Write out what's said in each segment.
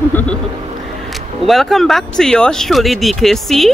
Welcome back to yours truly DKC.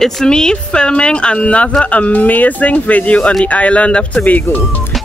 It's me filming another amazing video on the island of Tobago.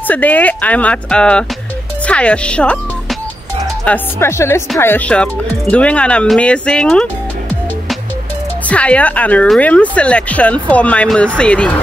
Today I'm at a tire shop, a specialist tire shop, doing an amazing tire and rim selection for my Mercedes.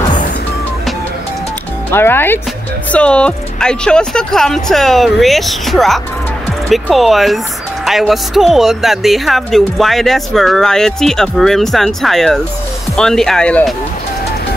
Alright, so I chose to come to Racetrac because I was told that they have the widest variety of rims and tires on the island.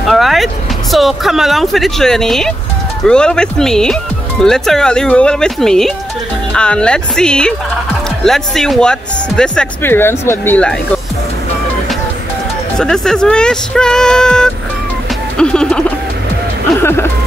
Alright, so come along for the journey, roll with me, literally roll with me, and let's see, let's see what this experience would be like. So this is Racetrac.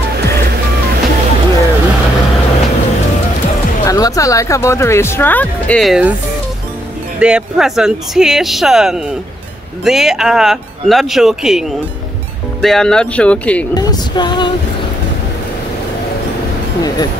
And what I like about the Racetrac is their presentation. They are not joking. They are not joking. Racetrac. Yeah.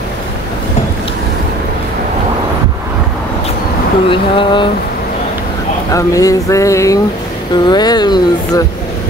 we have amazing rims.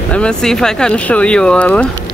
Let me see if I can show you all.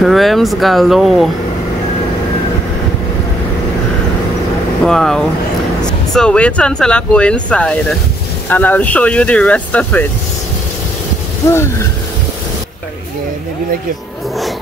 Rims galore. Wow. So wait until I go inside and I'll show you the rest of it.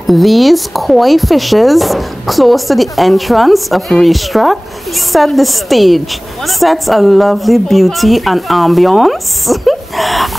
These koi fishes close to the entrance of Racetrac set the stage sets a lovely beauty and ambience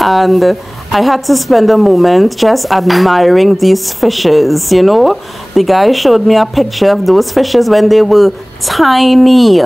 and I had to spend a moment just admiring these fishes, you know. The guy showed me a picture of those fishes when they were tiny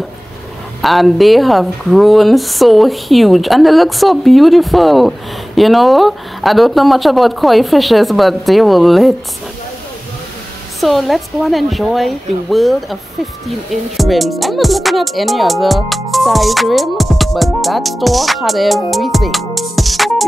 and they have grown so huge and they look so beautiful, you know. I don't know much about koi fishes, but they were lit. So let's go and enjoy the world of 15 inch rims. I'm not looking at any other size rim, but that store had everything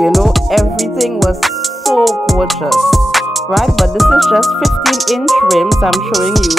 you know everything was so gorgeous right? But this is just 15 inch rims i'm showing you.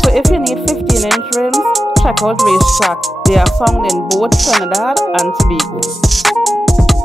So if you need 15 inch rims check out Racetrac. They are found in both trinidad and tobago.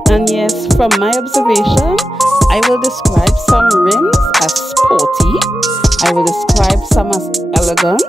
And yes from my observation i will describe some rims as sporty. I will describe some as elegant.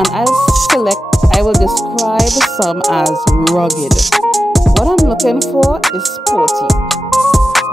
And i'll select i will describe some as rugged what I'm looking for is sporty.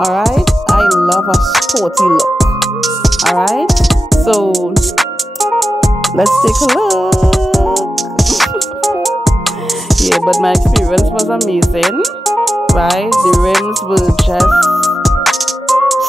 Alright? I love a sporty look. Alright? So let's take a look. yeah, but my experience was amazing. Right? The rims were just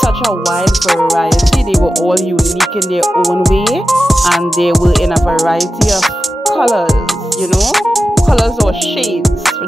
such a wide variety. They were all unique in their own way and they were in a variety of colors, you know, colors or shades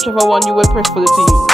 whichever one you would prefer to use.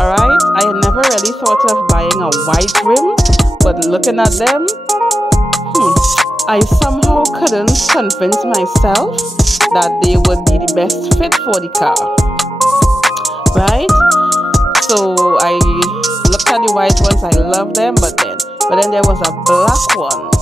Alright, I had never really thought of buying a white rim, but looking at them, hmm, I somehow couldn't convince myself that they would be the best fit for the car. Right? So I looked at the white ones, I love them, but then but then there was a black one.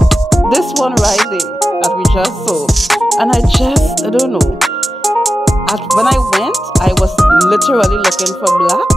This one right there that we just saw. And I just I don't know at, when I went, I was literally looking for black.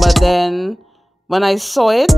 But then when I saw it,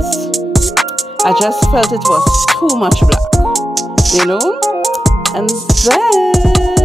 I just felt it was too much black, you know? And then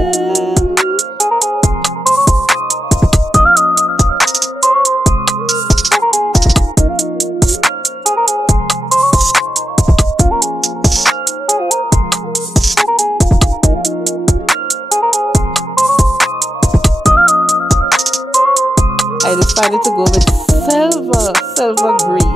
decided to go with silver, silver gray.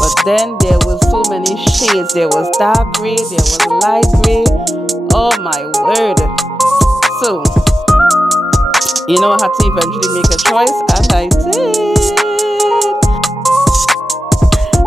But then there was so many shades. There was dark gray, there was light gray. Oh my word. So, you know, I had to eventually make a choice, and I did.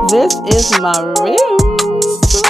This is my rims,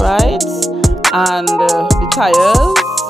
right? And uh, the tires.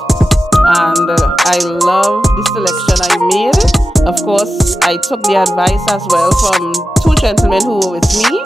And uh, I love the selection I made of course, I took the advice as well from two gentlemen who were with me.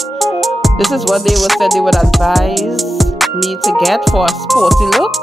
This is what they were said they would advise me to get for a sporty look.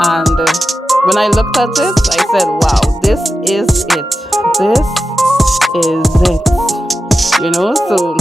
And uh, when I looked at it, I said, wow, this is it. This is it. You know, so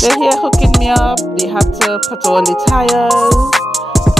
they're here hooking me up. They had to put on the tires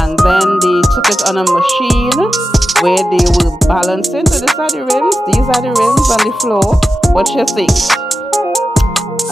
and then they took it on a machine where they were balancing. So these are the rims, these are the rims on the floor. What you think?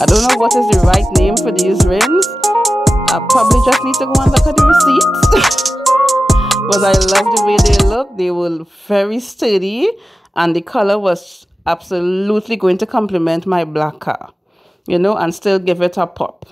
I don't know what is the right name for these rims. I probably just need to go and look at the receipt. but I love the way they look. They were very sturdy and the color was absolutely going to complement my black car you know, and still give it a pop.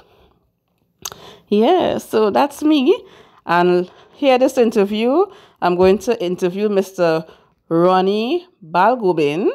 Yeah, so that's me. And here this interview, I'm going to interview Mr. Ronnie Balgobin.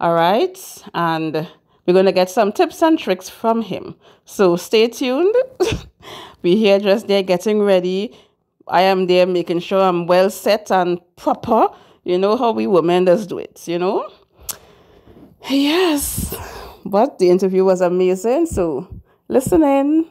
All right. And we're going to get some tips and tricks from him. So stay tuned. we're here just there getting ready. I am there making sure I'm well set and proper. You know how we women just do it, you know? Yes. But the interview was amazing. So listen in.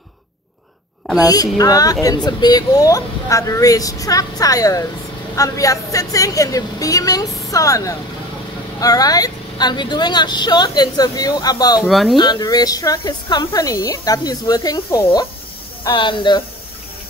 And I'll see you at the end. in Tobago at Race Track Tires. And we are sitting in the beaming sun. Alright? And we're doing a short interview about Ronnie and Racetrac, his company that he's working for. And uh,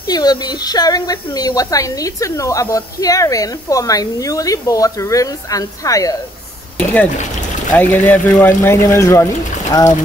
he will be sharing with me what I need to know about caring for my newly bought rims and tires. Good. Hi again everyone, my name is Ronnie. Um,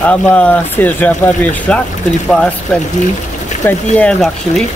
I'm a sales rep at Racetrac for the past 20, 20 years actually.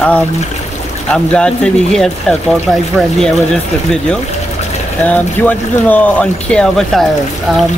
Um, I'm glad to be here to help out my friend here with this, video. Um, you wanted to know on care of tires. Um,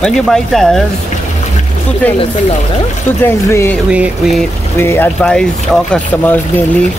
when you buy tires, two things, two things we, we, we, we advise our customers mainly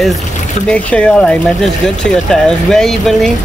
is to make sure your alignment is good to your tires very evenly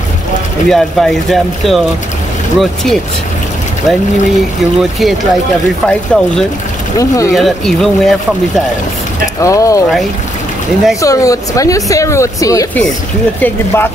we advise them to rotate. When you, you rotate like every 5,000, mm -hmm. you get an even wear from the tires. Oh. Right? The next so rot when you say rotate, rotate, you take the back,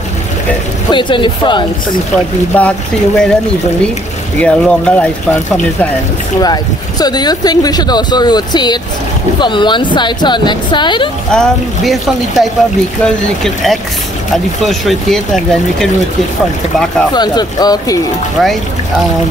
put it in the front. Put the front in the back so you wear them evenly. A longer lifespan from the tires. Right. So do you think we should also rotate from one side to the next side? Um, based on the type of vehicle, you can X and the first rotate and then we can rotate front to back after. Front to, okay. Right? Um,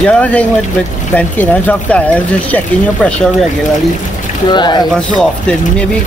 the other thing with, with maintenance of tires is checking your pressure regularly. Right. Ever so often, maybe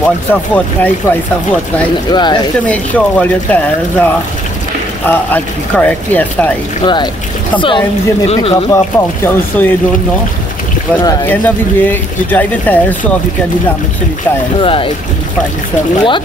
once a fortnight, twice a fortnight. Right. Just to make sure all your tires are, are at the correct PSI. Right. Sometimes so, you may pick mm -hmm. up a puncture so you don't know. But right. at the end of the day, you drive the tires so you can be damage to the tires. Right. find yourself what,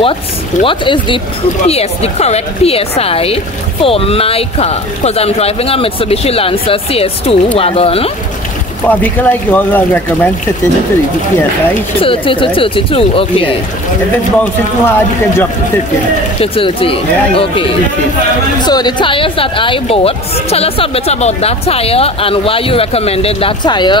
what, what is the PS, the correct PSI for my car? Because I'm driving a Mitsubishi Lancer CS2 wagon. For a vehicle like yours, I recommend 30 to 30 PSI. 30 to 32, okay. Yeah. If it's bouncing too hard, you can drop to 30. To 30, yeah, okay. So the tires that I bought, tell us a bit about that tire and why you recommended that tire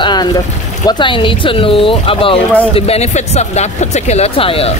and what I need to know about okay, well, the benefits of that particular tire.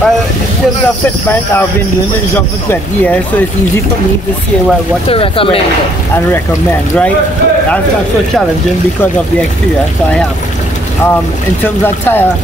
Well, of fitment, I've been doing this job for 20 years, so it's easy for me to say well, what to recommend and recommend, right? That's not so challenging because of the experience I have. Um, in terms of tire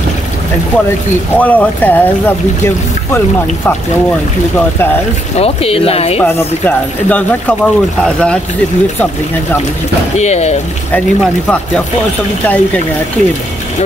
and quality, all our tires that we give full manufacturer warranty with our tires. Okay, the nice. Span of the tires. It does not cover road hazards if you hit something and damage the tire. Yeah. Any manufacturer, for of the tire you can get a claim.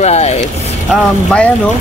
Right. Um, by know,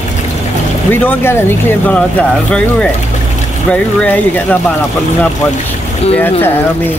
we don't get any claims on our tires. Very rare. Very rare you get a man up and a punch. Mm -hmm. tire me.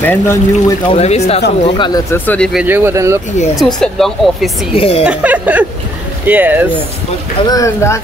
Bend on you with all Let me start to walk a little so the video wouldn't look yeah. too sit down officey. Yeah. yes. Yeah. But other than that,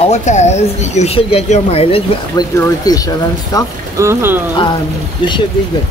our tires, you should get your mileage with, with your rotation and stuff. Mm -hmm. Um, you should be good.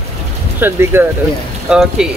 Should be good. Yeah. Okay.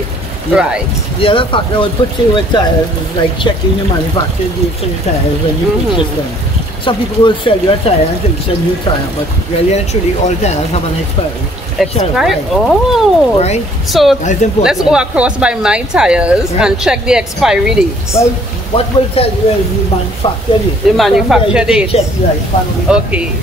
Yeah. Right. The other factor I would put to with tires is like checking the manufacturing dates on your tires when you mm -hmm. purchase them. Some people will sell you a tire until it's a new tire, but really actually all tires have an expiry. Expiry? Oh. Right? So let's go across by my tires right? and check the expiry dates. Well, what will tell you is the manufacturer date. The manufacturer date. Check the Okay.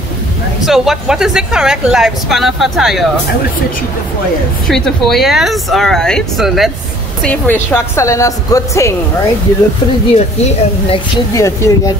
So what what is the correct lifespan of a tire? I would say three to four years. Three to four years? Alright. So let's see if Racetrac selling us good thing. Alright, you look for the DOT and next the DOT you get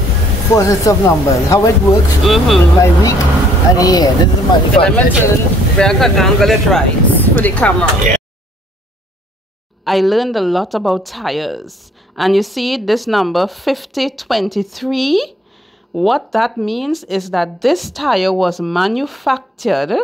four sets of numbers. How it works mm -hmm. by week And here, this is the Let me manufacturer. turn where I can angle it right for the camera. I learned a lot about tires. And you see this number 5023? What that means is that this tire was manufactured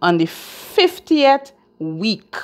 on the 50th week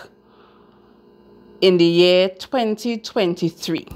in the year 2023.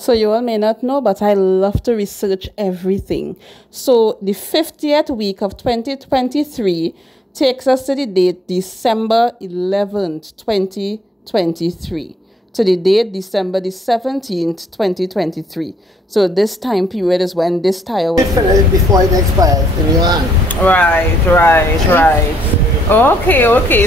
So you all may not know, but I love to research everything. So the 50th week of 2023 takes us to the date December 11th, 2023 to the date December the 17th, 2023. So this time period is when this tire was Finish before it expires in your hand. Right, right, right. Okay, okay.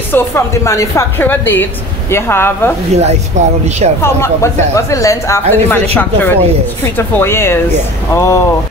So from the manufacturer date, you have The lifespan on the shelf. how much? of What's the the, tire. what's the length after the would three to manufacturer four years. Three to four years. Yeah. Oh,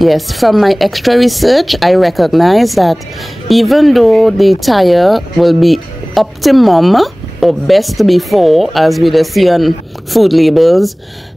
Yes, from my extra research, I recognize that even though the tire will be optimum or best before, as we just see on food labels,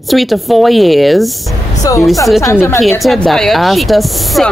three to four years, So the research sometimes I might get a indicated that after from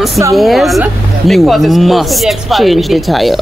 six someone years, you because it's close to must the expiry change the tire.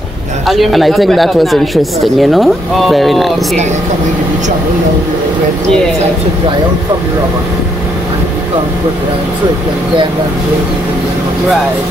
and, And I think that was interesting, you know? Oh, Very nice. okay. Tire come and give you trouble now when Yeah. it starts to dry out from the rubber. And it becomes good around so it can bend and break easily. You know. Right.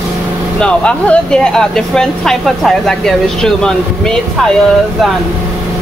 Now, I heard there are different type of tires, like there is German made tires and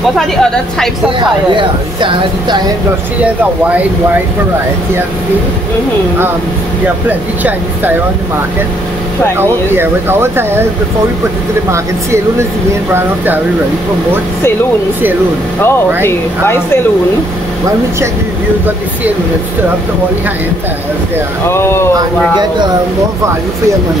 what are the other types of Yeah, tires? yeah. The tire, the tire industry, there's a wide, wide variety of things. Mm-hmm. Um, there are plenty Chinese tire on the market. With our, yeah, with our tires, before we put it to the market, Sailun is the main brand of tire we really promote. Saloon. Sailun. Oh, okay. right? Why Um, saloon? When we check the reviews on the Sailun, it's still up to all the high-end tires there. Oh, and wow. you get uh, more value for your money.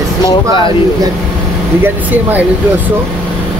It's More cheaper value. You get, you get the same mileage also.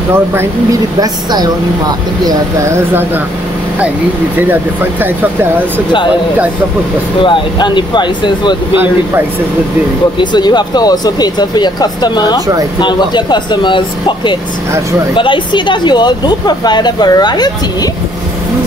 Now it might be the best tire on the market. There tires that are highly rated. There are different types of tires, different Tires. types of purpose. Right, and the prices would And vary. the prices would vary. Okay, so you have to also cater for your customer That's right, and what your customers pocket. That's right. But I see that you all do provide a variety.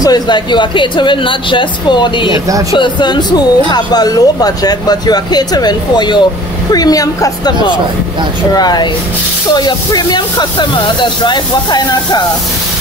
So it's like you are catering not just for the Yeah, that's right. persons who have a low budget, but you are catering for your premium customer. That's right, that's right. Right. So your premium customer does drive what kind of car?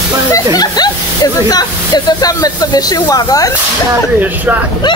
Is it a is it a Mitsubishi wagon? That is.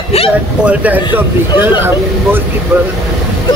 You get all types of vehicles. I mean, most people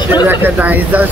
they recognize us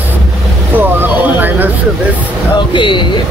for our line of service. Okay.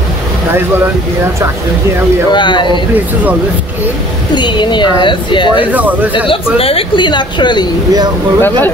That is one of the main attractions here. We have Right. our place is always clean. Clean, yes, yes. always It looks very clean actually. We are always?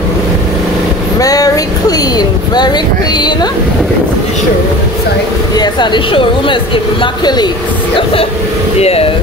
Very clean, very clean. Showroom inside. Yes, and the showroom is immaculate. yes.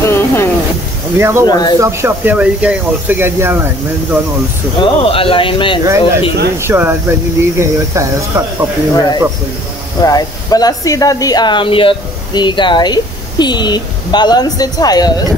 Mm-hmm. We have a Right. one-stop shop here where you can also get the alignment done also. Oh, alignment. Right, that's to Okay. make sure that when you leave here, your tires cut properly, wear Right. properly. Right. Well, I see that the um your the guy he balanced the tires.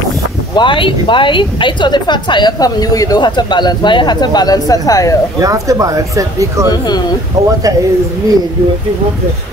Why? Why? I thought if a tire come new, you don't have to balance. Why you have to balance a tire? You have to balance it because Mm-hmm. our tire is made, you if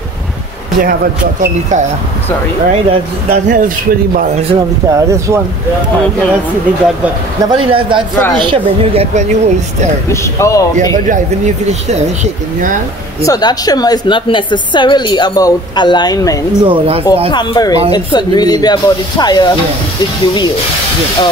you look this, they have a dot on the tire. Sorry. Right, that, that helps with the balancing of the tire. This one, I cannot see the dot, but nevertheless, that's for the. Right. you get when you hold steering. Oh, You ever okay. driving, you finish the steering shaking your hand? So that shimmer is not necessarily about alignment No, that's- or that's cambering. It could really be about the tire, Yeah. with the wheel.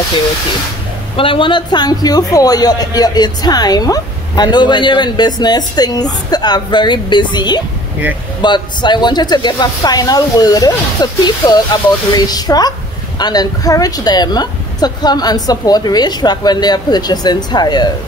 Okay, okay. Well, I want to thank you for your, your, your time. I know when you're in business, things are very busy. Yeah. But I want you to give a final word to people about Racetrac and encourage them to come and support Racetrac when they are purchasing tires.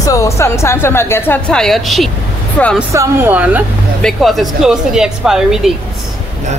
So sometimes I might get a tire cheap from someone because it's close to the expiry date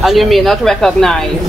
and you may not recognize.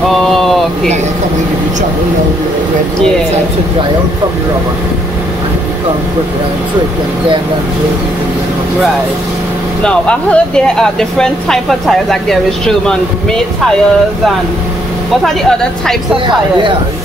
Oh, Yeah, okay. come and give you trouble now when Yeah. it starts to dry out from the rubber. And it becomes good around so it can bend and break easily. You know. Right. Now, I heard there are different type of tires, like there is German made tires and what are the other types of Yeah, tires?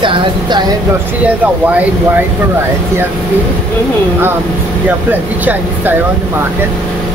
yeah. The tire, industry, there's a wide, wide variety of things. Mm-hmm. Um, there are plenty Chinese tire on the market.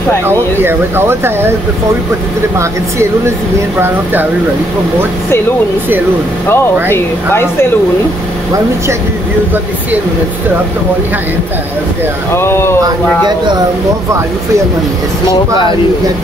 With our, Chinese. yeah, with our tires, before we put it to the market, Sailun is the main brand of tire we really promote. Saloon. Sailun. Oh, okay. right? Why Um, saloon? When we check the reviews on the Sailun, it's still up to all the high-end tires there. Oh, and wow. you get uh, more value for your money. It's More cheaper value. You get,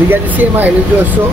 you get the same mileage or so.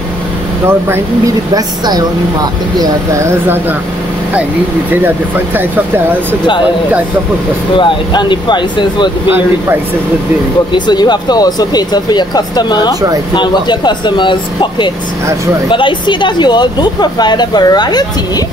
Now it might be the best tire on the market. There tires that are highly rated. There are different types of tires for different Tires. types of purpose. Right, and the prices would And the prices would vary. Okay, so you have to also cater for your customer That's right, and what your customers pocket. That's right. But I see that you all do provide a variety.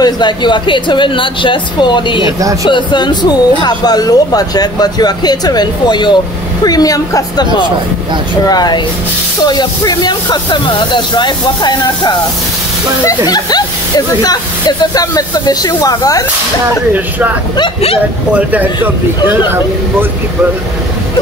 So it's like you are catering not just for the Yeah, that's right. persons who have a low budget, but you are catering for your premium customer. That's right, that's right. Right. So your premium customer does drive what kind of car? Is it a is it a Mitsubishi wagon? That is track. You get all types of vehicles. I mean, most people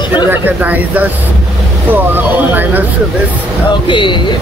they recognize us for our line of service. Okay.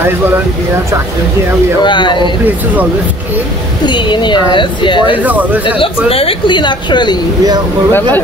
That is one of the main attractions here. We have Right. our place is always clean. Clean, yes, Um, yes. boys are always It looks very clean actually. We are Remember?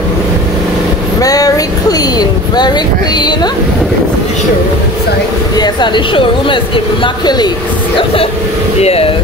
Very clean, very clean. The. Yes, and the showroom is immaculate. yes.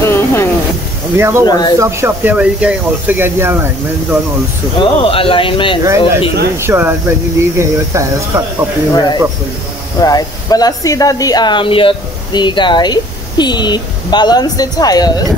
Mm-hmm. We have a Right. one-stop shop here where you can also get the alignment done also. Oh, alignment. Right, okay. that's to make sure that when you leave here, your tires cut properly, wear Right. properly. Right. Well, I see that the um your the guy he balanced the tires.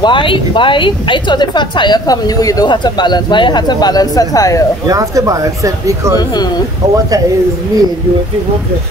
Why? Why? I thought if a tire come new, you don't have to balance. Why you have to balance the tire? You have to balance it because Mm-hmm. our tire is made, you have to it.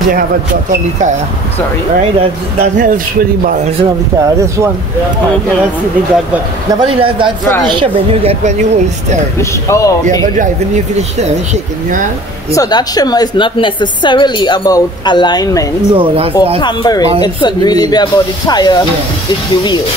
They have a dot on the tire. Sorry. Right, that, that helps with the balancing of the tire. This one, I cannot see the dot, but nevertheless, that's for the Right. shimmy you get when you hold steering. Oh, You ever okay. driving, you feel the steering shaking your hand? So that shimmer is not necessarily about alignment No, that's- or that's cambering. It could really be about the tire, Yeah. if the wheel.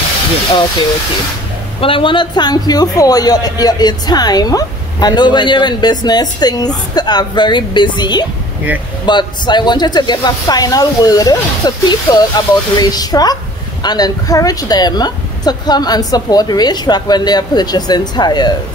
Okay, okay. Well, I want to thank you for your, your, your time. I know when you're in business, things are very busy. Yeah. But I wanted to give a final word to people about Racetrac and encourage them to come and support Racetrac when they are purchasing tires.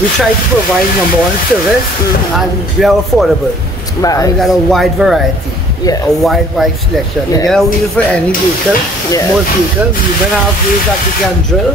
We try to provide number one service mm-hmm. and we are affordable. Right. And we got a wide variety. Yes. A wide, wide selection. You Yes. get a wheel for any vehicle. Yes. Most vehicles. We even have wheels that you can drill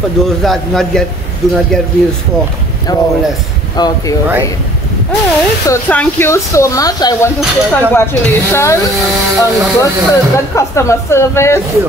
for those that not get do not get wheels for more or oh. less. Okay, Right? right. Alright, so thank you so much. I want to say congratulations on good, good customer service. Thank you.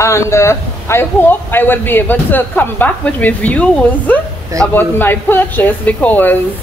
And uh, I hope I will be able to come back with reviews Thank about you. my purchase because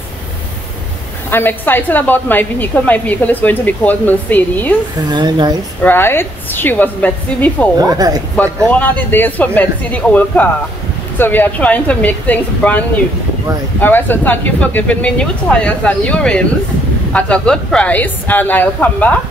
I'm excited about my vehicle. My vehicle is going to be called Mercedes, Uh, nice. right? She was Betsy before, Right. but gone are the days for Betsy, the old car. So we are trying to make things brand new. Right. All right, so thank you for giving me new tires and new rims at a good price, and I'll come back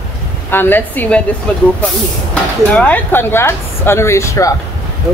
and let's see where this will go from here. All right, congrats on the Racetrac.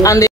And the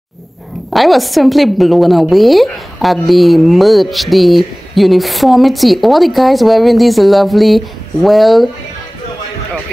I was simply blown away at the merch, the uniformity. All the guys wearing these lovely, well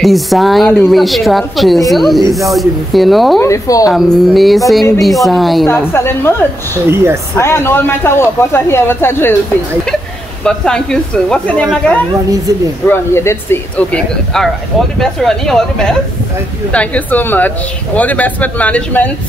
designed Are these Racetrac available for sale? These Jerseys. are uniforms. You know, amazing maybe you want to design. Start selling merch. Uh, yes. I and all matter what, what I hear with a jersey. but thank you, sir. What's your name again? Ronnie's the name. Ronnie, you did say it. Okay, good. All right. All the best, Ronnie. All the best. Thank you. Thank you so much. All the best with management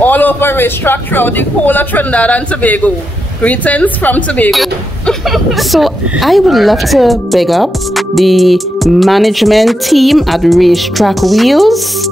all over restructure throughout the whole of Trinidad and Tobago. Greetings from Tobago. So I would love to big up the management team at Racetrac Wheels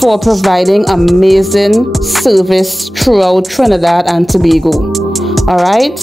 for providing amazing service throughout Trinidad and Tobago. All right.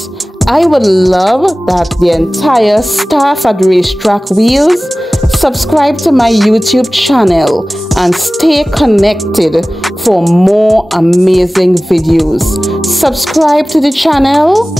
I would love that the entire staff at Racetrac Wheels subscribe to my YouTube channel and stay connected for more amazing videos. Subscribe to the channel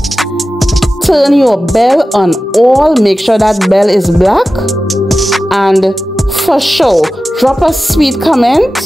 turn your bell on all make sure that bell is black. And for sure drop a sweet comment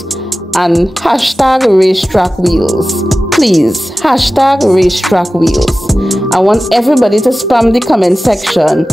and hashtag Racetrac wheels. Please hashtag Racetrac wheels. I want everybody to spam the comment section.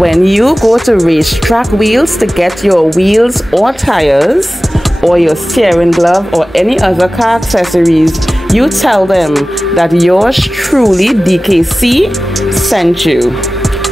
When you go to Racetrac wheels to get your wheels or tires or your steering glove or any other car accessories, you tell them that yours truly, DKC, sent you.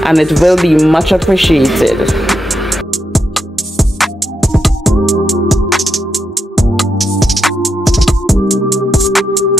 And it will be much appreciated.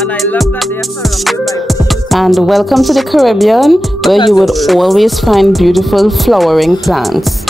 And I love that they are surrounded by And welcome to the Caribbean, where you would always find beautiful flowering plants.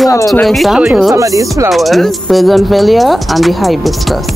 Here so are two let examples. Me show you some of these flowers. The bougainvillea and the hibiscus.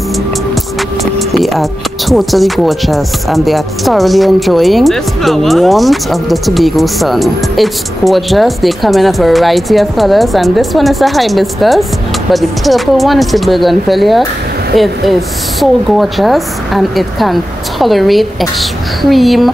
They are totally gorgeous and they are thoroughly enjoying the warmth of the Tobago sun. It's gorgeous. They come in a variety of colors and this one is a hibiscus but the purple one is the bougainvillea. It is so gorgeous and it can tolerate extreme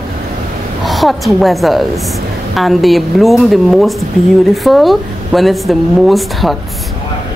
hot weathers and they bloom the most beautiful when it's the most hot.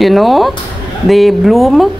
You know, they bloom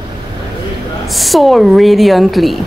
so radiantly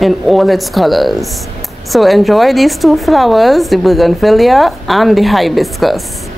in all its colors. So enjoy these two flowers, the bougainvillea and the hibiscus.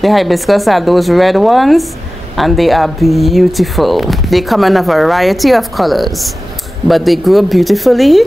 The hibiscus are those red ones and they are beautiful. They come in a variety of colors, but they grow beautifully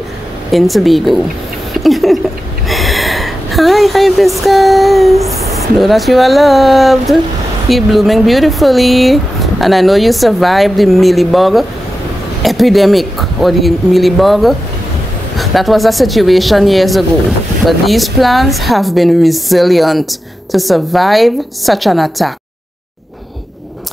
in Tobago. Hi hibiscus! Know that you are loved. Keep blooming beautifully. And I know you survived the mealybug epidemic or the mealybug. That was a situation years ago. But these plants have been resilient to survive such an attack.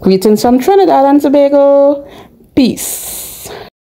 Greetings from Trinidad and Tobago. Peace.